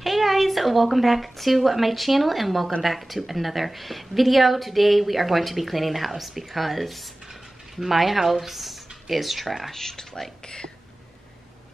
Hey guys, welcome back to my channel and welcome back to another video. Today we are going to be cleaning the house because my house is trashed. Like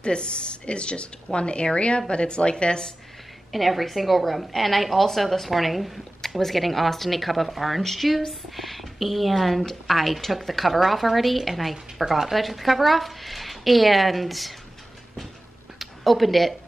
this is just one area, but it's like this in every single room. And I also this morning was getting Austin a cup of orange juice and I took the cover off already and I forgot that I took the cover off and opened it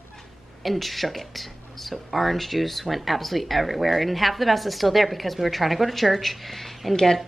and shook it. So orange juice went absolutely everywhere and half the mess is still there because we were trying to go to church and get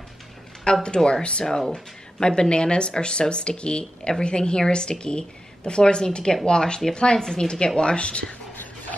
out the door. So my bananas are so sticky. Everything here is sticky. The floors need to get washed. The appliances need to get washed.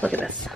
Look at this.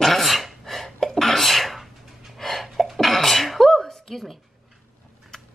Whew, excuse me.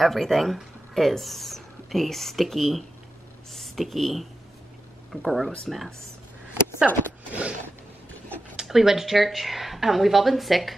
Everything is a sticky, sticky gross mess. So, we went to church. Um, we've all been sick.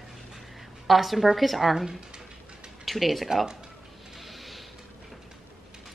Austin broke his arm two days ago.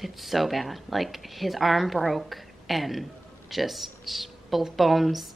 It's so bad. Like, his arm broke and just both bones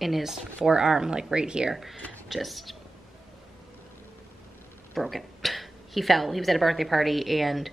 in his forearm, like right here, just broken. He fell. He was at a birthday party and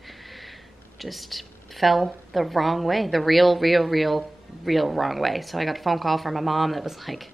just fell the wrong way. The real, real, real real wrong way. So I got a phone call from my mom that was like,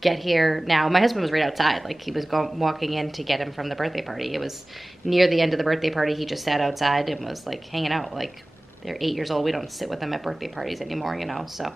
get here now. My husband was right outside. Like he was going, walking in to get him from the birthday party. It was near the end of the birthday party. He just sat outside and was like hanging out. Like they're eight years old. We don't sit with them at birthday parties anymore, you know? So,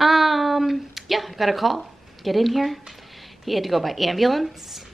um, yeah, I got a call. Get in here. He had to go by ambulance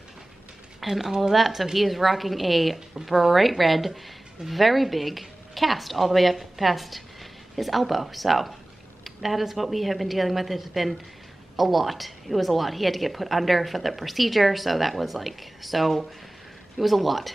and all of that. So he is rocking a bright red, very big cast all the way up past his elbow. So that is what we have been dealing with. It's been a lot. It was a lot. He had to get put under for the procedure. So that was like, so it was a lot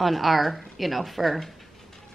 on our, you know, for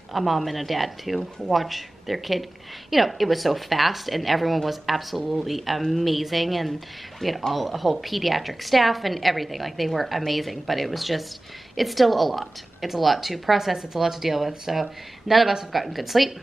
a mom and a dad to watch their kid. You know, it was so fast and everyone was absolutely amazing. And we had all a whole pediatric staff and everything. Like they were amazing, but it was just, it's still a lot. It's a lot to process. It's a lot to deal with. So none of us have gotten good sleep.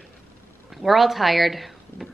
We're all tired.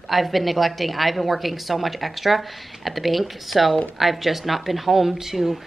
I've been neglecting. I've been working so much extra at the bank, so I've just not been home to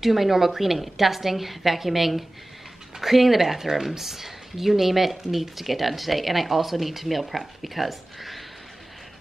do my normal cleaning, dusting, vacuuming, cleaning the bathrooms, you name it needs to get done today. And I also need to meal prep because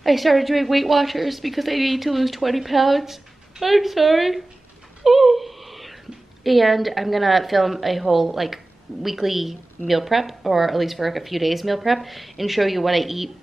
I started doing Weight Watchers because I need to lose 20 pounds. I'm sorry. And I'm gonna film a whole like weekly meal prep or at least for like a few days meal prep and show you what I eat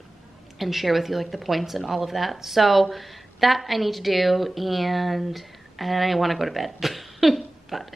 and share with you like the points and all of that. So that I need to do and, and I wanna go to bed. but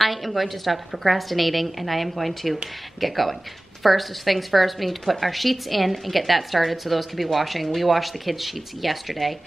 I am going to stop procrastinating and I am going to get going. First things first, we need to put our sheets in and get that started so those can be washing. We washed the kids' sheets yesterday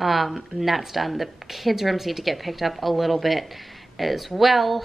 um, and that's done. The kids' rooms need to get picked up a little bit as well.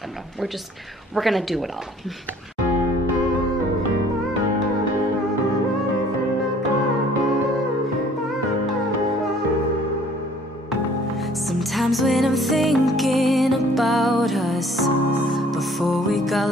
I don't know, we're just, we're gonna do it all.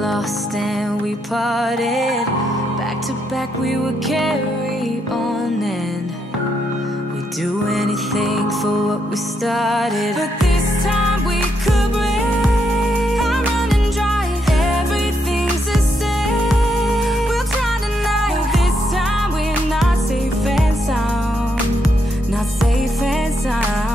lost and we parted. Back to back we would carry on and We'd do anything for what we started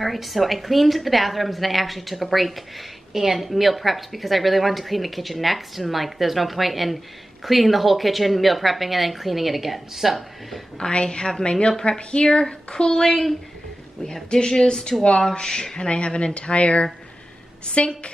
perfect. So I cleaned the bathrooms and I actually took a break and meal prepped because I really wanted to clean the kitchen next and like there's no point in cleaning the whole kitchen, meal prepping, and then cleaning it again. So I have my meal prep here, cooling. We have dishes to wash and I have an entire sink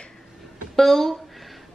full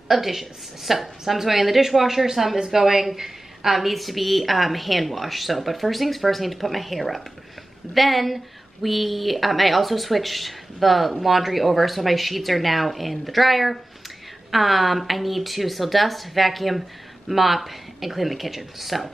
of dishes. So some's going in the dishwasher, some is going, um, needs to be um, hand washed. So, but first things first, I need to put my hair up. Then we, um, I also switched the laundry over so my sheets are now in the dryer. Um, I need to still dust, vacuum, mop, and clean the kitchen. So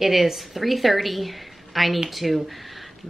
it is 3.30. I need to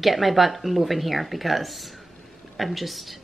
get my butt moving here because I'm just,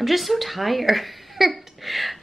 I'm just so tired.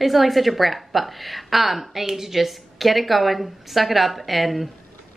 I sound like such a brat, but um, I need to just get it going, suck it up, and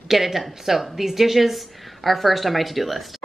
get it done. So these dishes are first on my to-do list.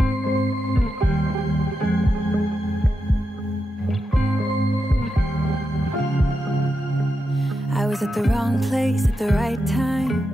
Was at the wrong place at the right time.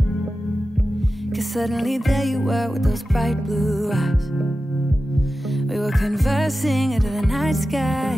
Cause suddenly there you were with those bright blue eyes. We were conversing under the night sky.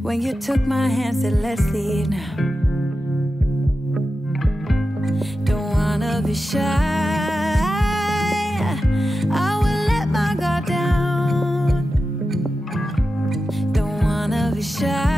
When you took my hand, said, let's leave now. Don't wanna be shy. I will let my guard down. Don't wanna be shy.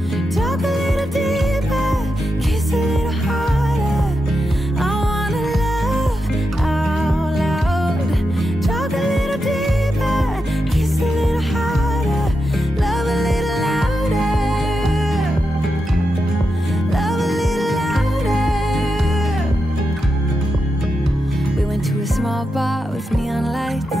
Small bar with neon lights.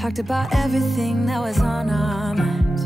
Talked about everything that was on our mind.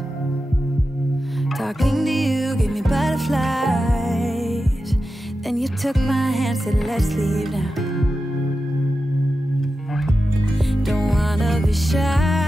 Talking to you gave me butterflies. Then you took my hand, said, let's leave now. Don't wanna be shy.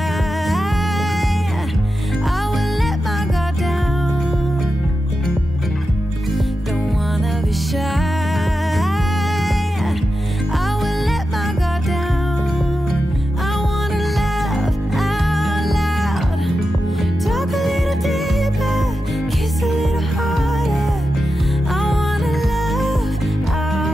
I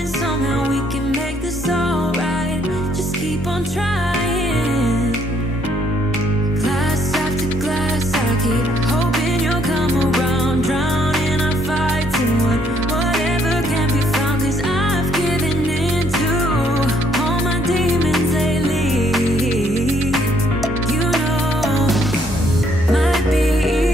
hoping somehow we can make this alright. Just keep on trying.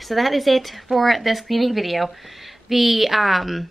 So that is it for this cleaning video. The, um,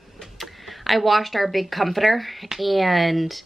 I washed our big comforter and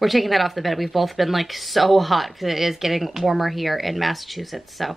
we're taking that off the bed. We've both been like so hot because it is getting warmer here in Massachusetts. So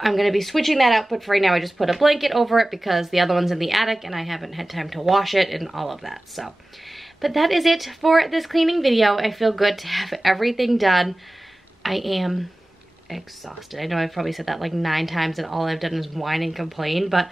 I'm going to be switching that out, but for right now I just put a blanket over it because the other one's in the attic and I haven't had time to wash it and all of that. So, but that is it for this cleaning video. I feel good to have everything done. I am exhausted. I know I've probably said that like nine times and all I've done is whine and complain, but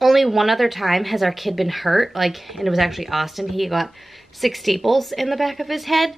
only one other time has our kid been hurt, like, and it was actually Austin. He got six staples in the back of his head.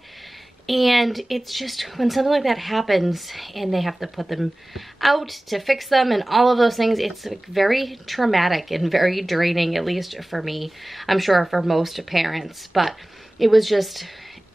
And it's just when something like that happens and they have to put them out to fix them and all of those things, it's like very traumatic and very draining, at least for me. I'm sure for most parents, but it was just,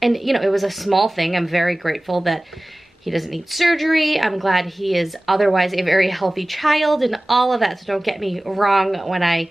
and you know, it was a small thing. I'm very grateful that he doesn't need surgery. I'm glad he is otherwise a very healthy child and all of that. So don't get me wrong when I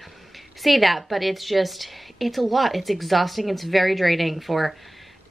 say that, but it's just, it's a lot. It's exhausting. It's very draining for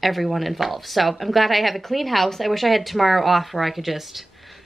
everyone involved. So I'm glad I have a clean house. I wish I had tomorrow off where I could just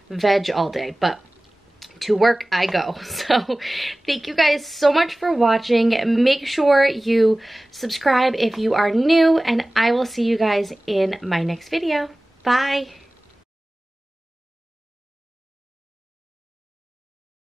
veg all day, but to work I go. So thank you guys so much for watching. Make sure you subscribe if you are new and I will see you guys in my next video. Bye.